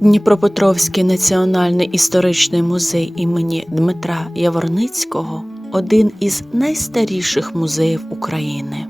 Дніпропетровський національний історичний музей імені Дмитра Яворницького один із найстаріших музеїв України.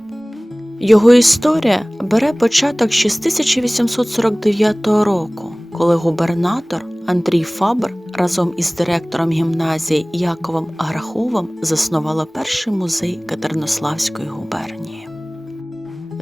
Його історія бере початок ще з 1849 року, коли губернатор Андрій Фабр разом із директором гімназії Яковом Аграховим заснували перший музей Катеринославської губернії.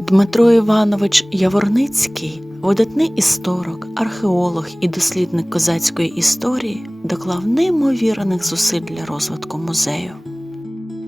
Дмитро Іванович Яворницький, видатний історик, археолог і дослідник козацької історії, доклав неймовірних зусиль для розвитку музею.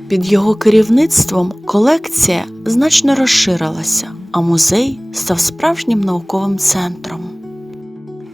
Під його керівництвом колекція значно розширилася, а музей став справжнім науковим центром.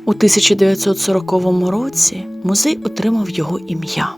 У 1940 році музей отримав його ім'я.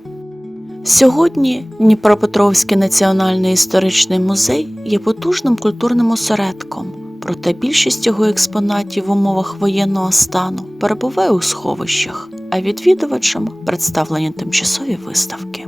Сьогодні Дніпропетровський національний історичний музей є потужним культурним осередком, проте більшість його експонатів в умовах воєнного стану перебуває у сховищах, а відвідувачам представлені тимчасові виставки.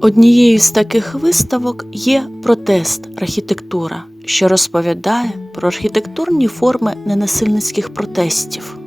Однією з таких виставок є протест архітектура, що розповідає про архітектурні форми ненасильницьких протестів.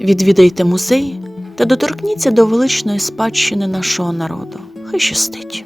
Відвідайте музей та доторкніться до величної спадщини нашого народу. Хай щастить!